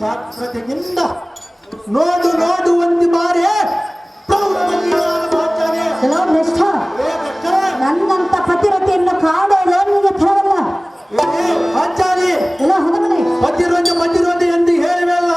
ಜಾಗ್ರತೆಯಿಂದ ನೋಡು ನೋಡು ಒಂದು ಬಾರಿ. ನನ್ನಂತ ಪತಿರತೆಯನ್ನು ಕಾಡೋದು ನಿಮಗೆ ಥರವಲ್ಲ ಆಚಾರಿ. ಇಲ್ಲ ಪತಿರೋಜ ಪತಿರೋಜ ಎಂದು ಹೇಳುವಲ್ಲ.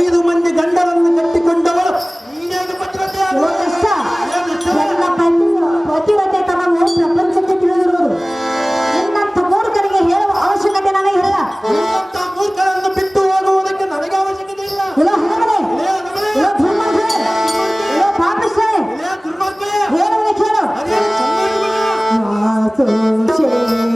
ಐದು ಮಂದಿ ಗಂಡರನ್ನು ಕಟ್ಟಿಕೊಂಡವ.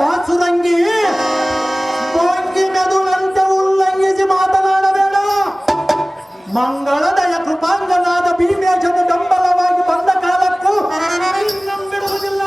ಬಾಸುರಂಗಿ. ಮೆದುಳಂತೆ ಉಲ್ಲಂಘಿಸಿ ಮಾತನಾಡಬೇಡ. ಮಂಗಳದಯ ಕೃಪಾಂಗನಾದ ಭೀಮೇಶನು ಬೆಂಬಲವಾಗಿ ಬಂದ ಕಾಲಕ್ಕೂ ಬಿಡುವುದಿಲ್ಲ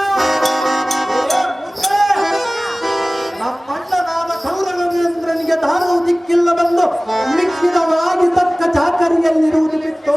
ನಮ್ಮಣ್ಣನಾದ ಸೌರ ರವೀಂದ್ರನಿಗೆ ದಾನವು ದಿಕ್ಕಿಲ್ಲ ಬಂದು ಲಿಕ್ಕಿದವಾಗಿ ತಕ್ಕ ಚಾಕರಿಯಲ್ಲಿರುವುದು ಬಿಟ್ಟು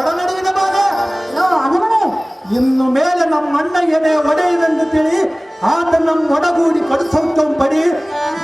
ಕೊಡನಡುವಿನವಾಗ ಇನ್ನು ಮೇಲೆ ನಮ್ಮ ಅಣ್ಣ ಎದೆ ಒಡೆಯದಂತ ತಿಳಿ ಆತ ನಮ್ಮ ಒಡಗೂಡಿ ಕಡಿಸೋಂಬಡಿ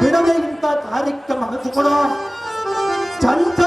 ಬಿಡದೆ ಇಂಥ ಕಾರ್ಯಕ್ರಮ ಹಂಚಿಕೊಡ ಚಂಚ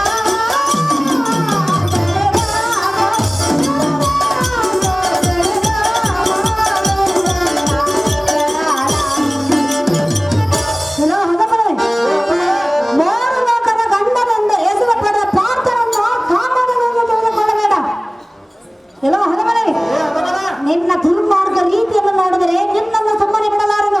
ಅದವರ, ನಿನ್ನ ದುರ್ಮಾರ್ಗ ರೀತಿಯನ್ನು ನೋಡಿದರೆ ನಿನ್ನನ್ನು ಸುಮ್ಮನೆ ಬಿಡಲಾರನು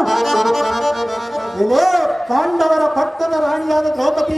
ಪಾಂಡವರ ಪಟ್ಟದ ರಾಣಿಯಾದ ದ್ರೌಪದಿ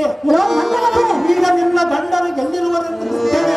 ಈಗ ನಿನ್ನ ಗಂಡನು ಎಲ್ಲಿರುವರೆಂದು ಗೊತ್ತೇನೆ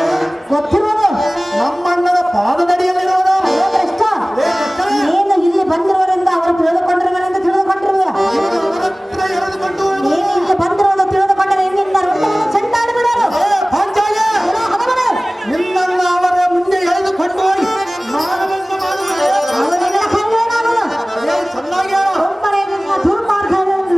ಗೊತ್ತಿರುವುದು. ನಮ್ಮಣ್ಣನ ಪಾದದಡಿಯಲ್ಲಿರುವದ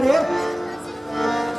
ಮೆಚ್ಚಲಾರನು ಸುಂದರಿ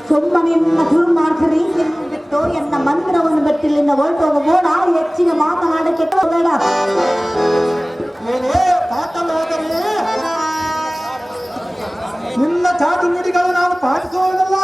ಸುಮ್ಮನೆ ನಿನ್ನ ದುರ್ಮಾರ್ಗ ರೀತಿಯನ್ನು ಬಿಟ್ಟು ಎನ್ನ ಮಂದಿರವನ್ನು ಬಿಟ್ಟಿಲ್ಲಿಂದ ಹೊರಟೋಗ ಬೋಡ ಹೆಚ್ಚಿಗೆ ಮಾತನಾಡಕ್ಕೆ ಬೇಡ ಏನೇ ಪಾಠವಾದರೆ ನಿನ್ನ ಚಾಟು ನುಡಿಗಳು ನಾನು ಪಾಲಿಸುವುದಲ್ಲ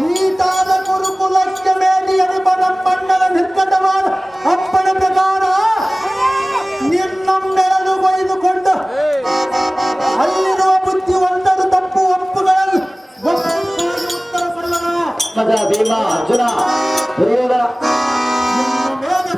ನೀಟಾದ ಗುರುಕುಲಕ್ಕೆ ಮೇಲಿ ಅನಿಪ ನಮ್ಮಣ್ಣನ ನಿರ್ಗತವಾದ ಅಪ್ಪನ ಪ್ರಕಾರ ನಿನ್ನಮ್ಮೆರಲು ಬೈದುಕೊಂಡು ಅಲ್ಲಿರುವ ಬುದ್ಧಿವಂತರು ಮದ ಭೀಮ ಅರ್ಜುನ. ದುರ್ಯೋಧನ.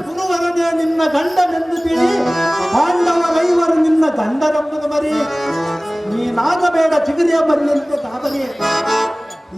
ಕುರುವರನೇ ನಿನ್ನ ಗಂಡನೆಂದು ತಿಳಿ ಪಾಂಡವರೈವರು ನಿನ್ನ ಗಂಡನೆಂಬುದು ಮರಿ. ನೀನಾಗಬೇಡ ಚಿಗುರಿಯ ಬರಲಿಂತೆ ಕಾಬರಿ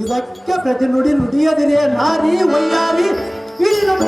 ಇದಕ್ಕೆ ಪ್ರತಿ ನುಡಿ ನುಡಿಯದಿರೆ, ನಾರಿ ಒಯ್ಯಾರಿ ಇಲ್ಲಿ ನಮ್ಮ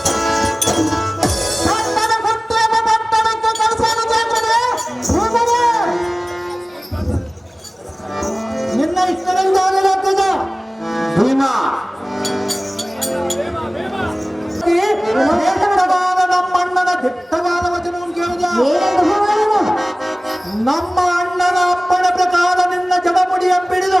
ನಮ್ಮ ಅಣ್ಣನ ಅಪ್ಪನ ಪ್ರಕಾರ ನಿನ್ನ ಜಡಮುಡಿಯ ಪಿಡಿದು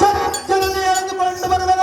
ಸಜ್ಜನನೆ ಎಳೆದುಕೊಂಡು ಬರುವನ?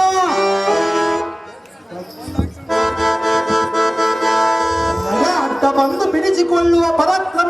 ಅಂತ ಬಂದು ಬಿಡಿಸಿಕೊಳ್ಳುವ ಪರಾಕ್ರಮ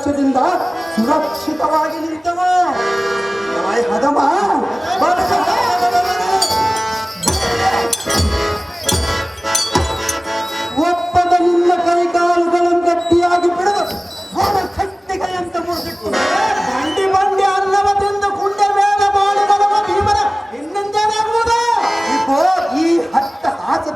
ಕಟಾಕ್ಷದಿಂದ ಸುರಕ್ಷಿತವಾಗಿ